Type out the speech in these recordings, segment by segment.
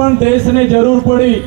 પણ દેશને જરૂર પડી,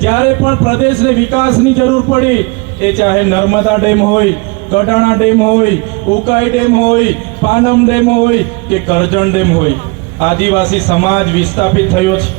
જ્યારે પણ પ્રદેશને વિકાસની જરૂર પડી, એ ચાહે નર્મદા ડેમ હોય કડાણા ડેમ હોય, ઉકાઈ ડેમ હોય, પાનમ ડેમ હોય કે કરજણ ડેમ હોય. આદિવાસી સમાજ વિસ્થાપિત થયો છે.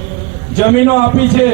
જમીનો આપી છે,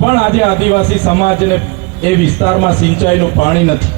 પણ આજે આદિવાસી સમાજને એ વિસ્તારમાં સિંચાઈનું પાણી નથી.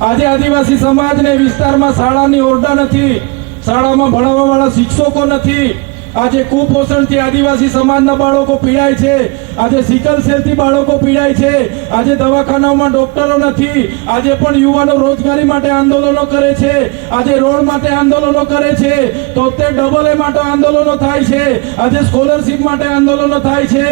આજે આદિવાસી સમાજને વિસ્તારમાં શાળાની ઓરડા નથી, શાળામાં ભણાવવાવાળા શિક્ષકો નથી આજે કુપોષણથી આદિવાસી સમાજના બાળકો પીડાય છે. આજે સિકલ સેલથી બાળકો પીડાય છે. આજે દવાખાનાઓમાં ડોક્ટરો નથી. આજે પણ યુવાનો રોજગારી માટે આંદોલનો કરે છે. આજે રોડ માટે આંદોલનો કરે છે. તો તે ડબલ એ માટે આંદોલનો થાય છે. આજે સ્કોલરશિપ માટે આંદોલનો થાય છે.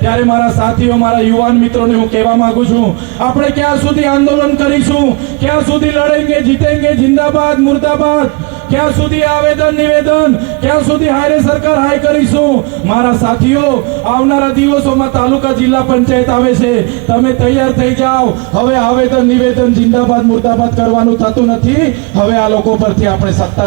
ત્યારે મારા સાથીઓ, મારા યુવાન મિત્રોને હું કહેવા માંગુ છું, આપણે ક્યાં સુધી આંદોલન કરીશું? ક્યાં સુધી લડેંગે, જીતેંગે, જિંદાબાદ, મુર્દાબાદ? ક્યાં સુધી આવેદન, નિવેદન? ક્યાં સુધી હારે સરકાર હાય કરીશું? મારા સાથીઓ, આવનારા દિવસોમાં તાલુકા જિલ્લા પંચાયત આવે છે. તમે તૈયાર થઈ જાઓ. હવે આવેદન નિવેદન જિંદાબાદ, મુર્દાબાદ કરવાનું થતું નથી. હવે આ લોકો પરથી આપણે સત્તા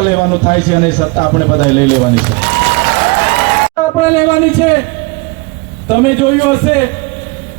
લેવાનું થાય છે અને સત્તા આપણે બધા લઈ લેવાની છે. આપણે લેવાની છે. તમે જોયું હશે,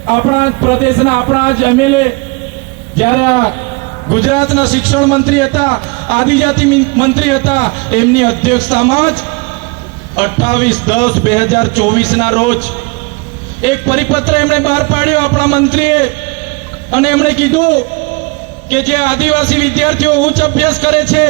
આપણા પ્રદેશના આપણા જ એમએલએ જ્યારે ગુજરાતના શિક્ષણ મંત્રી હતા, આદિજાતિ મંત્રી હતા, એમની અધ્યક્ષતામાં જ અઠ્ઠાવીસ દસ બે હજાર ચોવીસના રોજ એક પરિપત્ર એમણે બહાર પાડ્યો આપણા મંત્રીએ. અને એમણે કીધું કે જે આદિવાસી વિદ્યાર્થીઓ ઉચ્ચ અભ્યાસ કરે છે,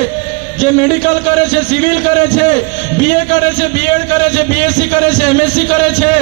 જે મેડિકલ કરે છે, સિવિલ કરે છે બીએ કરે છે બીએડ કરે છે બીએસસી કરે છે એમએસસી કરે છે,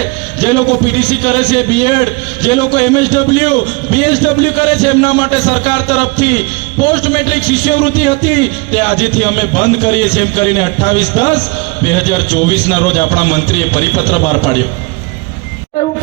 જે લોકો પીડીસી કરે છે બીએડ જે લોકો એમએસડબલ્યુ બીએસડબલ્યુ કરે છે, એમના માટે સરકાર તરફથી પોસ્ટ મેટ્રિક શિષ્યવૃત્તિ હતી. તે આજેથી અમે બંધ કરીએ છીએ એમ કરીને અઠ્ઠાવીસ દસ બે હજાર ચોવીસના રોજ આપણા મંત્રીએ પરિપત્ર બહાર પાડ્યો.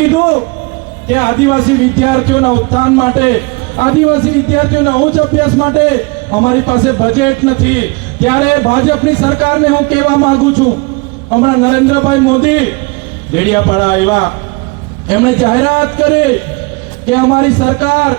કીધું કે આદિવાસી વિદ્યાર્થીઓના ઉત્થાન માટે, આદિવાસી વિદ્યાર્થીઓના ઉચ્ચ અભ્યાસ માટે અમારી પાસે બજેટ નથી. ત્યારે ભાજપની સરકારને હું કહેવા માંગુ છું. હમણાં નરેન્દ્રભાઈ મોદી ડેડિયાપાડા આવ્યા. એમણે જાહેરાત કરી કે અમારી સરકાર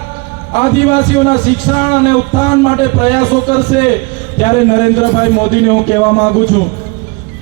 આદિવાસીઓના શિક્ષણ અને ઉત્થાન માટે પ્રયાસો કરશે. ત્યારે નરેન્દ્રભાઈ મોદીને હું કહેવા માંગુ છું.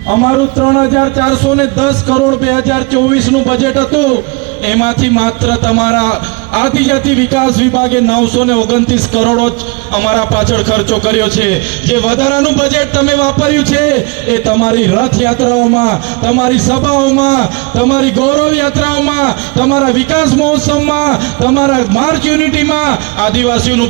અમારું ત્રણ હજાર ચારસો ને દસ કરોડ બે હજાર ચોવીસનું બજેટ હતું. એમાંથી માત્ર તમારા આદિજાતિ વિકાસ વિભાગે નવસો ને ઓગણત્રીસ કરોડો જ અમારા પાછળ ખર્ચો કર્યો છે. જે વધારાનું બજેટ તમે વાપર્યું છે, એ તમારી રથયાત્રાઓમાં, તમારી સભાઓમાં, તમારી ગૌરવ યાત્રાઓમાં, તમારા વિકાસ મહોત્સવમાં, તમારા માર્ચ યુનિટીમાં આદિવાસીઓનું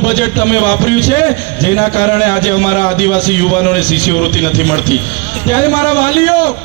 બજેટ તમે વાપર્યું છે. જેના કારણે આજે અમારા આદિવાસી યુવાનોને શિષ્યવૃત્તિ નથી મળતી. ત્યારે મારા વાલીઓ,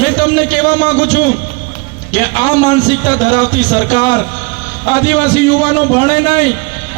મેં તમને કહેવા માંગુ છું કે આ માનસિકતા ધરાવતી સરકાર આદિવાસી યુવાનો ભણે નહીં,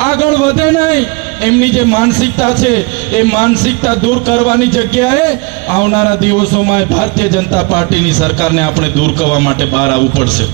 આગળ વધે નહીં. એમની જે માનસિકતા છે, એ માનસિકતા દૂર કરવાની જગ્યાએ આવનારા દિવસોમાં ભારતીય જનતા પાર્ટીની સરકારને આપણે દૂર કરવા માટે બહાર આવવું પડશે.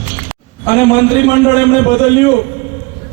અને મંત્રીમંડળ એમણે બદલ્યું.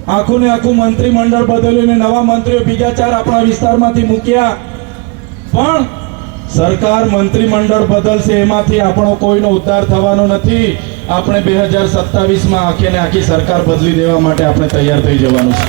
આખું ને આખું મંત્રીમંડળ બદલ્યું ને નવા મંત્રીઓ બીજા ચાર આપણા વિસ્તારમાંથી મૂક્યા. પણ સરકાર મંત્રીમંડળ બદલશે, એમાંથી આપણો કોઈનો ઉદ્ધાર થવાનો નથી. આપણે બે હજાર સત્તાવીસમાં આખે ને આખી સરકાર બદલી દેવા માટે આપણે તૈયાર થઈ જવાનું છે.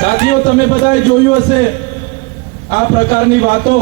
સાથીઓ, તમે બધાએ જોયું હશે, આ પ્રકારની વાતો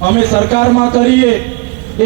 અમે સરકારમાં કરીએ.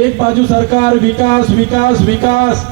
એક બાજુ સરકાર વિકાસ વિકાસ વિકાસ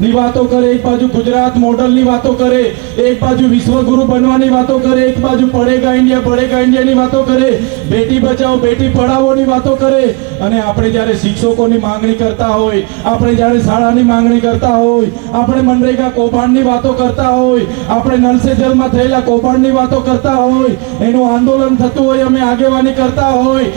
ની વાતો કરે, એક બાજુ ગુજરાત મોડલની વાતો કરે, એક બાજુ વિશ્વગુરુ બનવાની વાતો કરે, એક બાજુ પડેગા ઇન્ડિયા, પડેગા ઇન્ડિયાની વાતો કરે, બેટી બચાવો બેટી પઢાવોની વાતો કરે. અને આપણે જ્યારે શિક્ષકોની માંગણી કરતા હોય, આપણે જ્યારે શાળાની માંગણી કરતા હોય, આપણે મનરેગા કૌભાંડની વાતો કરતા હોય, આપણે નલ જલમાં થયેલા કૌભાંડની વાતો કરતા હોય, એનું આંદોલન થતું હોય, અમે આગેવાની કરતા હોય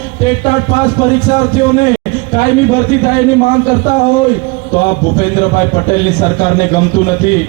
ટેટ પાસ પરીક્ષાર્થીઓને કાયમી ભરતી થાય એની માંગ કરતા હોય તો આ ભૂપેન્દ્રભાઈ પટેલની સરકારને ગમતું નથી.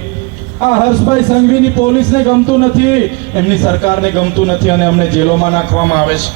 આ હર્ષભાઈ સંઘવીની પોલીસને ગમતું નથી. એમની સરકારને ગમતું નથી અને અમને જેલોમાં નાખવામાં આવે છે.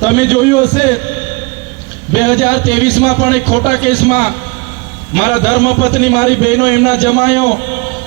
તમે જોયું હશે, બે હજાર ત્રેવીસમાં પણ એક ખોટા કેસમાં મારા ધર્મપત્ની, મારી બહેનો એમના જમાયો.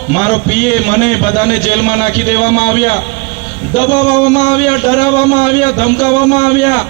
મારો પીએ મને બધાને જેલમાં નાખી દેવામાં આવ્યા. દબાવવામાં આવ્યા, ડરાવવામાં આવ્યા, ધમકાવવામાં આવ્યા.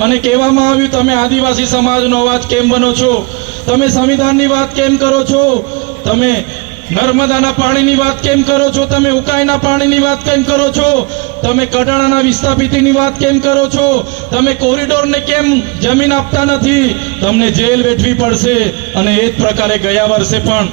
અને કહેવામાં આવ્યું, તમે આદિવાસી સમાજનો અવાજ કેમ બનો છો? તમે સંવિધાનની વાત કેમ કરો છો? તમે નર્મદાના પાણીની વાત કેમ કરો છો? તમે ઉકાઈના પાણીની વાત કેમ કરો છો? તમે કડાણાના વિસ્થાપિતની વાત કેમ કરો છો? તમે કોરિડોરને કેમ જમીન આપતા નથી? તમને જેલ વેઠવી પડશે અને એ જ પ્રકારે ગયા વર્ષે પણ.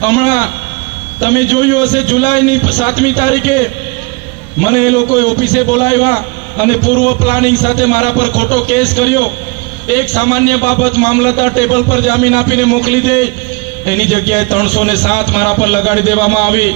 હમણાં તમે જોયું હશે જુલાઈની સાતમી તારીખે મને એ લોકોએ ઓફિસે બોલાવ્યા અને પૂર્વ પ્લાનિંગ સાથે મારા પર ખોટો કેસ કર્યો. એક સામાન્ય બાબત મામલતદાર ટેબલ પર જામીન આપીને મોકલી દે. એની જગ્યાએ ત્રણસો ને સાત મારા પર લગાડી દેવામાં આવી.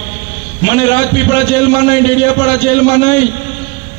મને રાજપીપળા જેલમાં નહીં, ડેડિયાપાડા જેલમાં નહીં.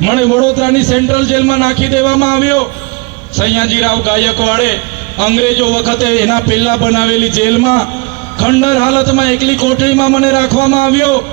મને વડોદરાની સેન્ટ્રલ જેલમાં નાખી દેવામાં આવ્યો. સૈયાજીરાવ ગાયકવાડે અંગ્રેજો વખતે એના પહેલા બનાવેલી જેલમાં ખંડર હાલતમાં એકલી કોટડીમાં મને રાખવામાં આવ્યો.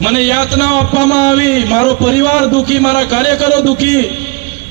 મને યાતનાઓ આપવામાં આવી. મારો પરિવાર દુખી, મારા કાર્યકરો દુખી.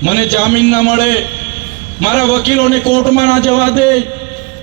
મને જામીન ન મળે. મારા વકીલોને કોર્ટમાં ના જવા દે.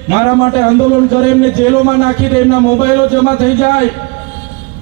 મારા માટે આંદોલન કરે એમને જેલોમાં નાખી દે. એમના મોબાઈલો જમા થઈ જાય.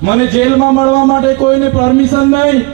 મને જેલમાં મળવા માટે કોઈને પરમિશન નહીં.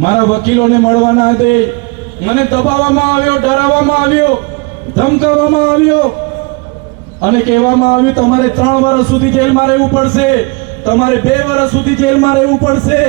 મારા વકીલોને મળવા ના દે. મને દબાવવામાં આવ્યો, ડરાવવામાં આવ્યો, ધમકાવવામાં આવ્યો. અને કહેવામાં આવ્યું, તમારે ત્રણ વર્ષ સુધી જેલમાં રહેવું પડશે. તમારે બે વર્ષ સુધી જેલમાં રહેવું પડશે.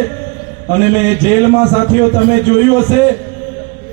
અને મેં જેલમાં સાથીઓ, તમે જોયું હશે.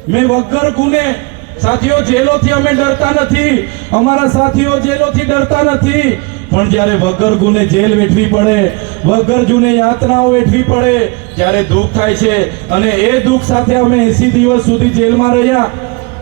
મેં વગર ગુને સાથીઓ, જેલોથી અમે ડરતા નથી. અમારા સાથીઓ જેલોથી ડરતા નથી. પણ જ્યારે વગર ગુને જેલ વેઠવી પડે વગર જુને યાતનાઓ વેઠવી પડે, ત્યારે દુઃખ થાય છે. અને એ દુઃખ સાથે અમે એસી દિવસ સુધી જેલમાં રહ્યા,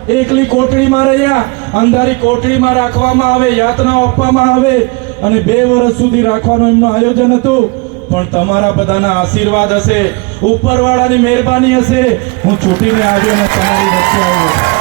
એકલી કોટડીમાં રહ્યા, અંધારી કોટડીમાં રાખવામાં આવે, યાતનાઓ આપવામાં આવે, અને બે વર્ષ સુધી રાખવાનું એમનું આયોજન હતું. પણ તમારા બધાના આશીર્વાદ હશે. ઉપરવાળાની મહેરબાની હશે. હું છૂટીને આવ્યો અને તમારી વચ્ચે આવ્યો.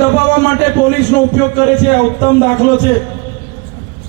દબાવવા માટે પોલીસનો ઉપયોગ કરે છે. આ ઉત્તમ દાખલો છે.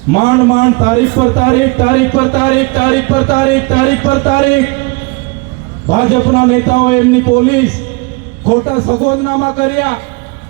માંડ માંડ, તારીખ પર તારીખ તારીખ પર તારીખ તારીખ પર તારીખ તારીખ પર તારીખ. ભાજપના નેતાઓ એમની પોલીસ ખોટા સગોદનામા કર્યા.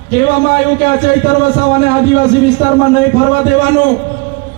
કહેવામાં આવ્યું કે આ ચૈતર વસાવાને આદિવાસી વિસ્તારમાં નહીં ફરવા દેવાનું.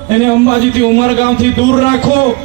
એને અંબાજીથી ઉમરગામથી દૂર રાખો.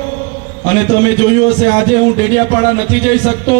અને તમે જોયું હશે, આજે હું ડેડિયાપાડા નથી જઈ શકતો.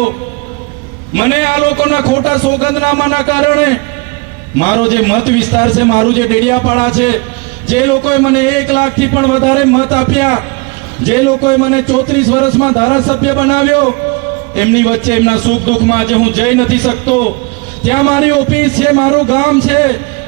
મને આ લોકોના ખોટા સોગંદનામાના કારણે મારો જે મત વિસ્તાર છે, મારું જે ડેડિયાપાડા છે, જે લોકોએ મને એક લાખથી પણ વધારે મત આપ્યા, જે લોકોએ મને ચોત્રીસ વર્ષમાં ધારાસભ્ય બનાવ્યો, એમની વચ્ચે એમના સુખ દુઃખમાં આજે હું જઈ નથી શકતો. ત્યાં મારી ઓફિસ છે, મારું ગામ છે,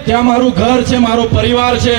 ત્યાં મારું ઘર છે, મારો પરિવાર છે.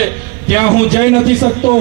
ત્યાં હું જઈ નથી શકતો.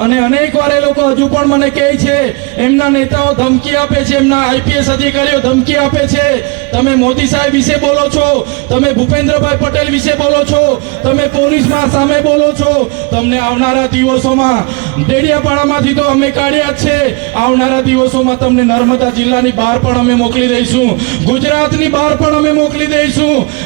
અને અનેક વાર એ લોકો હજુ પણ મને કહે છે, એમના નેતાઓ ધમકી આપે છે, એમના આઈપીએસ અધિકારીઓ ધમકી આપે છે. તમે મોદી સાહેબ વિશે બોલો છો, તમે ભૂપેન્દ્રભાઈ પટેલ વિશે બોલો છો, તમે પોલીસમાં સામે બોલો છો. તમને આવનારા દિવસોમાં ડેડિયાપાડામાંથી તો અમે કાઢ્યા જ છે. આવનારા દિવસોમાં તમને નર્મદા જિલ્લાની બહાર પણ અમે મોકલી દઈશું. ગુજરાતની બહાર પણ અમે મોકલી દઈશું.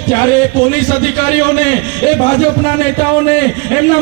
ત્યારે પોલીસ અધિકારીઓને, એ ભાજપના નેતાઓને, એમના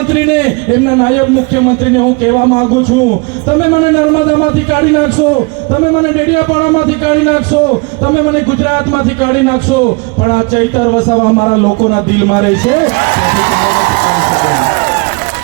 મુખ્યમંત્રીને, એમના નાયબ મુખ્યમંત્રીને હું કહેવા માંગુ છું. તમે મને નર્મદામાંથી કાઢી નાખશો. તમે મને ડેડિયાપાડામાંથી કાઢી નાખશો. તમે મને ગુજરાતમાંથી કાઢી નાખશો. પણ આ ચૈતર વસાવા મારા લોકોના દિલમાં રહે છે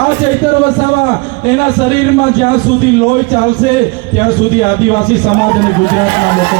આ ચૈતર વસાવા એના શરીરમાં જ્યાં સુધી લોહી ચાલશે, ત્યાં સુધી આદિવાસી સમાજ અને ગુજરાતના લોકો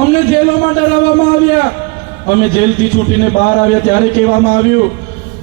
અમને જેલોમાં ડરાવવામાં આવ્યા. અમે જેલથી છૂટીને બહાર આવ્યા ત્યારે કહેવામાં આવ્યું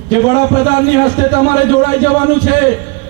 કે વડાપ્રધાનની હસ્તે તમારે જોડાઈ જવાનું છે.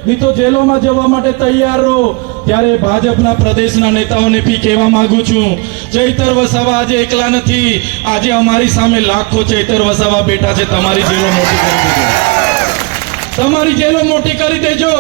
નહીં તો જેલોમાં જવા માટે તૈયાર રહો. ત્યારે ભાજપના પ્રદેશના નેતાઓને બી કહેવા માંગુ છું, ચૈતર વસાવા આજે એકલા નથી. આજે અમારી સામે લાખો ચૈતર વસાવા બેઠા છે. તમારી જેલો મોટી કરી દેજો. તમારી જેલો મોટી કરી દેજો.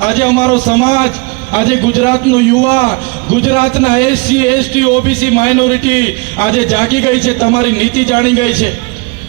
આજે અમારો સમાજ, આજે ગુજરાતનો યુવા, ગુજરાતના એસસી, એસટી, ઓબીસી, માઇનોરિટી આજે જાગી ગઈ છે. તમારી નીતિ જાણી ગઈ છે.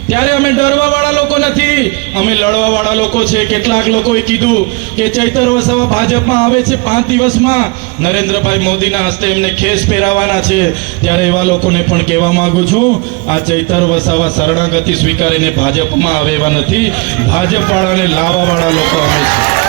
ત્યારે અમે ડરવા વાળા લોકો નથી. અમે લડવા વાળા લોકો છે. કેટલાક લોકોએ કીધું કે ચૈતર વસાવા ભાજપમાં આવે છે પાંચ દિવસમાં. નરેન્દ્રભાઈ મોદીના હસ્તે એમને ખેસ પહેરાવાના છે. ત્યારે એવા લોકોને પણ કહેવા માંગુ છું, આ ચૈતર વસાવા શરણાગતિ સ્વીકારીને ભાજપમાં આવે એવા નથી. ભાજપવાળાને લાવવાવાળા લાવવા વાળા લોકો આવે છે.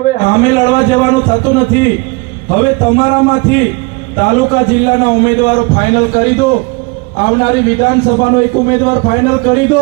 હવે સામે લડવા જવાનું થતું નથી. હવે તમારામાંથી તાલુકા જિલ્લાના ઉમેદવારો ફાઇનલ કરી દો. આવનારી વિધાનસભાનો એક ઉમેદવાર ફાઇનલ કરી દો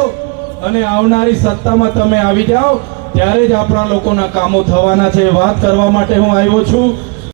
અને આવનારી સત્તામાં તમે આવી જાઓ. ત્યારે જ આપણા લોકોના કામો થવાના છે. વાત કરવા માટે હું આવ્યો છું.